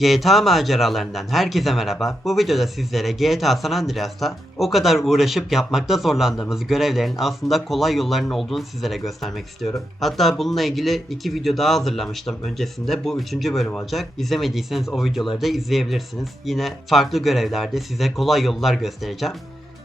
GTA maceralarından herkese merhaba. Bu videoda sizlere GTA San Andreas'ta o kadar uğraşıp yapmakta zorlandığımız görevlerin aslında kolay yollarının olduğunu sizlere göstermek istiyorum. Hatta bununla ilgili iki video daha hazırlamıştım öncesinde. Bu üçüncü bölüm olacak. İzlemediyseniz o videoları da izleyebilirsiniz. Yine farklı görevlerde size kolay yollar göstereceğim.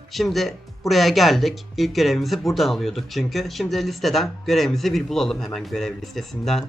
Şimdi buraya geldik. İlk görevimizi buradan alıyorduk çünkü. Şimdi listeden görevimizi bir bulalım hemen görev listesinden.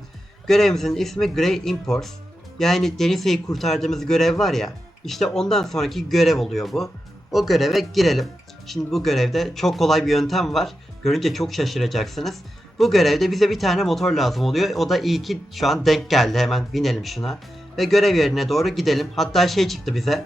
Görevimizin ismi Grey Imports. Yani Denise'yi kurtardığımız görev var ya. İşte ondan sonraki görev oluyor bu. O göreve girelim. Şimdi bu görevde çok kolay bir yöntem var. Görünce çok şaşıracaksınız. Bu görevde bize bir tane motor lazım oluyor. O da iyi ki şu an denk geldi. Hemen binelim şuna. Ve görev yerine doğru gidelim. Hatta şey çıktı bize.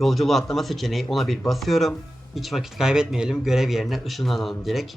Yolculuğu atlama seçeneği. Ona bir basıyorum. Hiç vakit kaybetmeyelim. Görev yerine ışınlanalım direkt.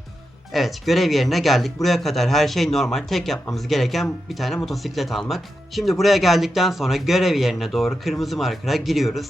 Evet görev yerine geldik. Buraya kadar her şey normal. Tek yapmamız gereken bir tane motosiklet almak. Şimdi buraya geldikten sonra görev yerine doğru kırmızı markera giriyoruz.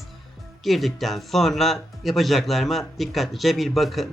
Girdikten sonra yapacaklarıma dikkatlice bir bakın.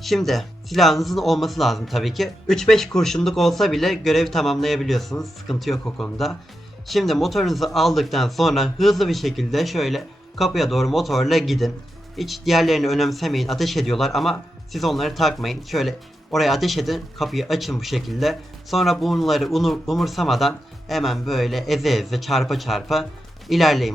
Şimdi silahınızın olması lazım tabii ki. 3-5 kurşunluk olsa bile görevi tamamlayabiliyorsunuz. Sıkıntı yok o konuda. Şimdi motorunuzu aldıktan sonra hızlı bir şekilde şöyle kapıya doğru motorla gidin. Hiç diğerlerini önemsemeyin. Ateş ediyorlar ama siz onları takmayın. Şöyle oraya ateş edin. Kapıyı açın bu şekilde. Sonra bunları umursamadan hemen böyle eze eze çarpa çarpa ilerleyin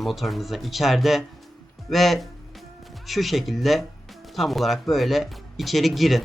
motorunuza içeride. Ve şu şekilde tam olarak böyle içeri girin.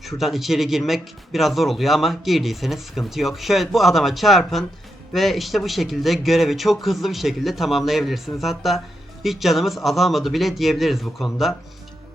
Şuradan içeri girmek biraz zor oluyor ama girdiyseniz sıkıntı yok. Şöyle bu adama çarpın ve işte bu şekilde görevi çok hızlı bir şekilde tamamlayabilirsiniz. Hatta hiç canımız azalmadı bile diyebiliriz bu konuda.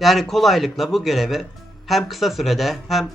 Yani kolaylıkla bu görevi hem kısa sürede hem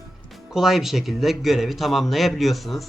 kolay bir şekilde görevi tamamlayabiliyorsunuz.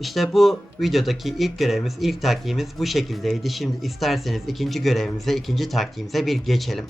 İşte bu videodaki ilk görevimiz, ilk taktiğimiz bu şekildeydi. Şimdi isterseniz ikinci görevimize, ikinci taktiğimize bir geçelim.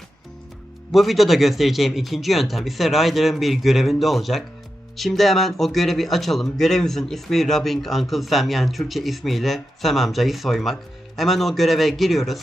Bu videoda göstereceğim ikinci yöntem ise Ryder'ın bir görevinde olacak. Şimdi hemen o görevi açalım. Görevimizin ismi Robbing Uncle Sam yani Türkçe ismiyle Sam amcayı soymak. Hemen o göreve giriyoruz.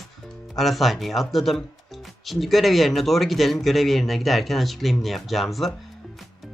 Ara sahneyi atladım. Şimdi görev yerine doğru gidelim. Görev yerine giderken açıklayayım ne yapacağımızı.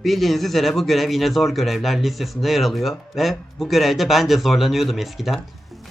Bildiğiniz üzere bu görev yine zor görevler listesinde yer alıyor ve bu görevde ben de zorlanıyordum eskiden.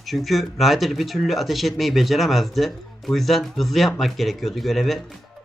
Çünkü Ryder bir türlü ateş etmeyi beceremezdi. Bu yüzden hızlı yapmak gerekiyordu görevi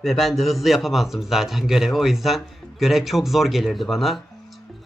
ve ben de hızlı yapamazdım zaten görevi. O yüzden görev çok zor gelirdi bana.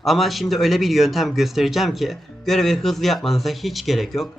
Ama şimdi öyle bir yöntem göstereceğim ki görevi hızlı yapmanıza hiç gerek yok.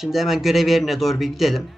Şimdi hemen görev yerine doğru bir gidelim.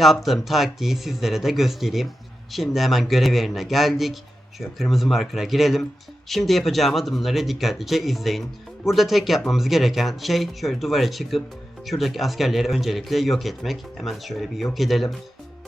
Yaptığım taktiği sizlere de göstereyim. Şimdi hemen görev yerine geldik. Şöyle kırmızı markera girelim. Şimdi yapacağım adımları dikkatlice izleyin. Burada tek yapmamız gereken şey şöyle duvara çıkıp şuradaki askerleri öncelikle yok etmek. Hemen şöyle bir yok edelim.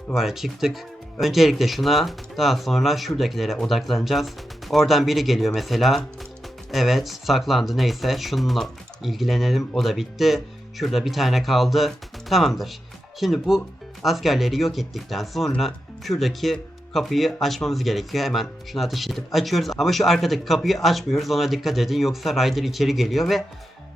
Duvara çıktık. Öncelikle şuna daha sonra şuradakilere odaklanacağız. Oradan biri geliyor mesela. Evet saklandı neyse şununla ilgilenelim o da bitti. Şurada bir tane kaldı. Tamamdır. Şimdi bu askerleri yok ettikten sonra şuradaki kapıyı açmamız gerekiyor. Hemen şunu ateş edip açıyoruz. Ama şu arkadaki kapıyı açmıyoruz. Ona dikkat edin. Yoksa Ryder içeri geliyor ve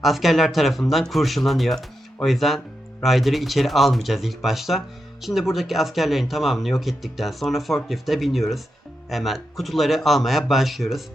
askerler tarafından kurşunlanıyor. O yüzden Ryder'ı içeri almayacağız ilk başta. Şimdi buradaki askerlerin tamamını yok ettikten sonra forklift'e biniyoruz. Hemen kutuları almaya başlıyoruz.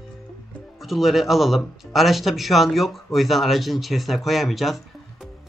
Kutuları alalım. Araç tabi şu an yok. O yüzden aracın içerisine koyamayacağız.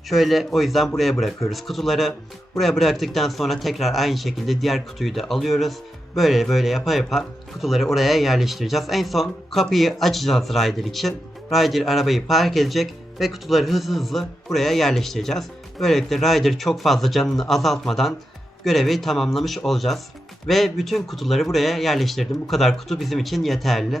Şöyle o yüzden buraya bırakıyoruz kutuları. Buraya bıraktıktan sonra tekrar aynı şekilde diğer kutuyu da alıyoruz. Böyle böyle yapa yapa kutuları oraya yerleştireceğiz. En son kapıyı açacağız Ryder için. Ryder arabayı park edecek ve kutuları hızlı hızlı buraya yerleştireceğiz. Böylelikle Ryder çok fazla canını azaltmadan görevi tamamlamış olacağız. Ve bütün kutuları buraya yerleştirdim. Bu kadar kutu bizim için yeterli.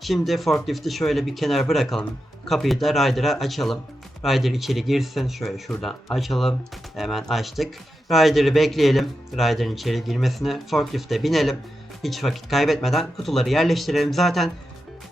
Şimdi forklifti şöyle bir kenara bırakalım. Kapıyı da Ryder'a açalım. Ryder içeri girsin. Şöyle şuradan açalım. Hemen açtık. Ryder'ı bekleyelim. Ryder'ın içeri girmesini. Forklift'e binelim. Hiç vakit kaybetmeden kutuları yerleştirelim. Zaten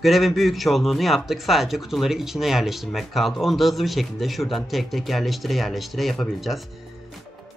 görevin büyük çoğunluğunu yaptık. Sadece kutuları içine yerleştirmek kaldı. Onu da hızlı bir şekilde şuradan tek tek yerleştire yerleştire yapabileceğiz.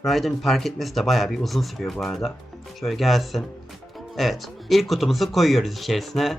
Ryder'ın park etmesi de baya bir uzun sürüyor bu arada. Şöyle gelsin. Evet. ilk kutumuzu koyuyoruz içerisine.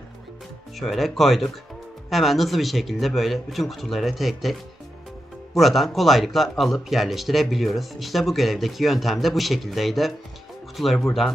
Şöyle koyduk. Hemen hızlı bir şekilde böyle bütün kutuları tek tek buradan kolaylıkla alıp yerleştirebiliyoruz. İşte bu görevdeki yöntem de bu şekildeydi. Kutuları buradan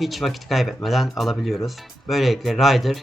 hiç vakit kaybetmeden alabiliyoruz. Böylelikle Ryder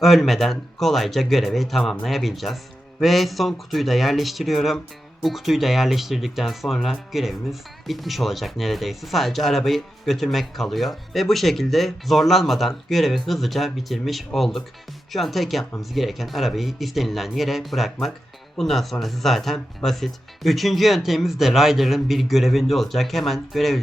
ölmeden kolayca görevi tamamlayabileceğiz. Ve son kutuyu da yerleştiriyorum. Bu kutuyu da yerleştirdikten sonra görevimiz bitmiş olacak neredeyse. Sadece arabayı götürmek kalıyor. Ve bu şekilde zorlanmadan görevi hızlıca bitirmiş olduk. Şu an tek yapmamız gereken arabayı istenilen yere bırakmak. Bundan sonrası zaten basit. Üçüncü yöntemimiz de Ryder'ın bir görevinde olacak. Hemen görev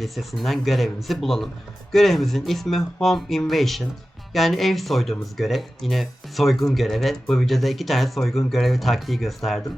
listesinden görevimizi bulalım. Görevimizin ismi Home Invasion. Yani ev soyduğumuz görev. Yine soygun görevi. Bu videoda iki tane soygun görevi taktiği gösterdim.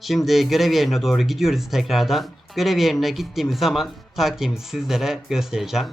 Şimdi görev yerine doğru gidiyoruz tekrardan. Görev yerine gittiğimiz zaman taktiğimizi sizlere göstereceğim.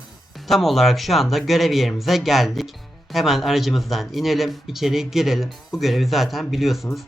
Tam olarak şu anda görev yerimize geldik. Hemen aracımızdan inelim, içeri girelim. Bu görevi zaten biliyorsunuz.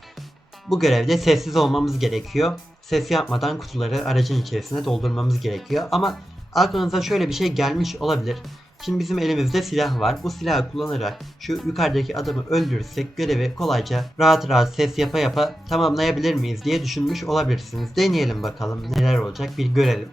Bu görevde sessiz olmamız gerekiyor. Ses yapmadan kutuları aracın içerisine doldurmamız gerekiyor. Ama aklınıza şöyle bir şey gelmiş olabilir. Şimdi bizim elimizde silah var. Bu silahı kullanarak şu yukarıdaki adamı öldürürsek görevi kolayca rahat rahat ses yapa yapa tamamlayabilir miyiz diye düşünmüş olabilirsiniz. Deneyelim bakalım neler olacak bir görelim.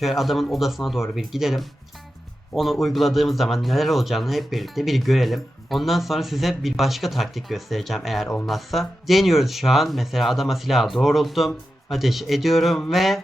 Şöyle adamın odasına doğru bir gidelim. Onu uyguladığımız zaman neler olacağını hep birlikte bir görelim. Ondan sonra size bir başka taktik göstereceğim eğer olmazsa. Deniyoruz şu an. Mesela adama silahı doğrulttum. Ateş ediyorum ve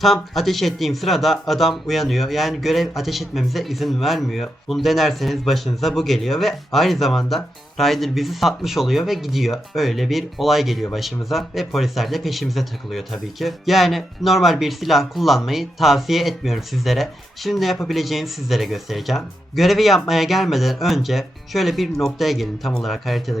Tam ateş ettiğim sırada adam uyanıyor. Yani görev ateş etmemize izin vermiyor. Bunu denerseniz başınıza bu geliyor ve aynı zamanda Ryder bizi satmış oluyor ve gidiyor. Öyle bir olay geliyor başımıza ve polisler de peşimize takılıyor tabii ki. Yani normal bir silah kullanmayı tavsiye etmiyorum sizlere. Şimdi ne yapabileceğini sizlere göstereceğim. Görevi yapmaya gelmeden önce şöyle bir noktaya gelin. Tam olarak haritada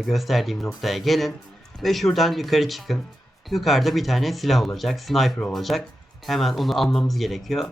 gösterdiğim noktaya gelin ve şuradan yukarı çıkın. Yukarıda bir tane silah olacak, sniper olacak. Hemen onu almamız gerekiyor.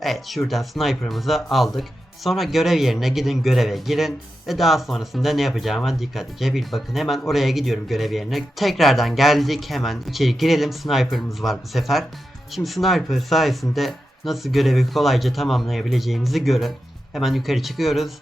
Evet şuradan sniper'ımızı aldık. Sonra görev yerine gidin göreve girin ve daha sonrasında ne yapacağıma dikkatlice bir bakın. Hemen oraya gidiyorum görev yerine. Tekrardan geldik hemen içeri girelim. Sniper'ımız var bu sefer. Şimdi sniper sayesinde nasıl görevi kolayca tamamlayabileceğimizi görün. Hemen yukarı çıkıyoruz.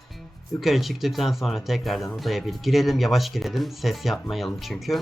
Yukarı çıktıktan sonra tekrardan odaya bir girelim. Yavaş girelim. Ses yapmayalım çünkü.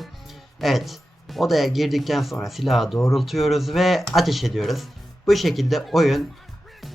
Evet. Odaya girdikten sonra silahı doğrultuyoruz ve ateş ediyoruz. Bu şekilde oyun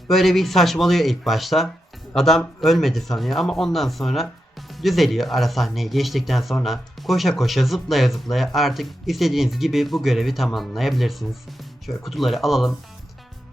böyle bir saçmalıyor ilk başta. Adam ölmedi sanıyor ama ondan sonra düzeliyor ara sahneyi geçtikten sonra koşa koşa zıplaya zıplaya artık istediğiniz gibi bu görevi tamamlayabilirsiniz. Şöyle kutuları alalım.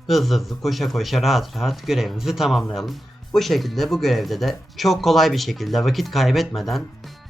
Hızlı hızlı koşa koşa rahat rahat görevimizi tamamlayalım. Bu şekilde bu görevde de çok kolay bir şekilde vakit kaybetmeden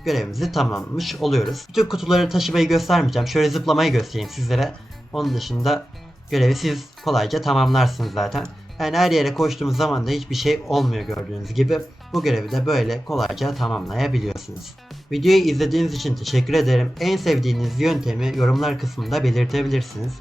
görevimizi tamamlamış oluyoruz. Bütün kutuları taşımayı göstermeyeceğim. Şöyle zıplamayı göstereyim sizlere. Onun dışında görevi siz kolayca tamamlarsınız zaten. Yani her yere koştuğumuz zaman da hiçbir şey olmuyor gördüğünüz gibi. Bu görevi de böyle kolayca tamamlayabiliyorsunuz. Videoyu izlediğiniz için teşekkür ederim. En sevdiğiniz yöntemi yorumlar kısmında belirtebilirsiniz.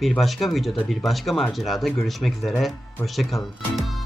Bir başka videoda bir başka macerada görüşmek üzere. Hoşçakalın.